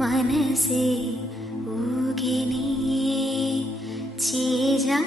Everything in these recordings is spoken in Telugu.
मनसे ऊके निजा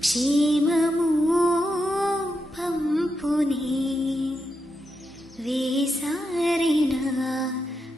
क्षीम ओपं पुरिणा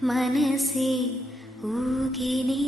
मनसि ऊकिनी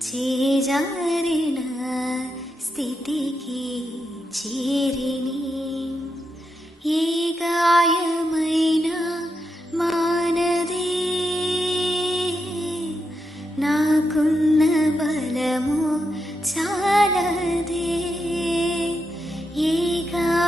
चेजारिण स्थिति की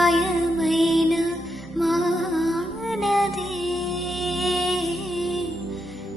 గాయమైన మానదే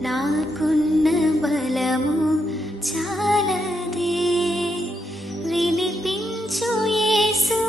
నాకున్న బలము చాలదే వినిపించు యేసు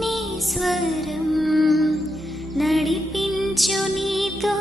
నీ స్వరం నడిపించు నీతో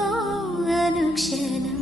అనుక్షణం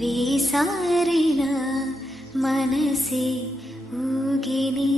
వేసారిన మనసే ఊగిని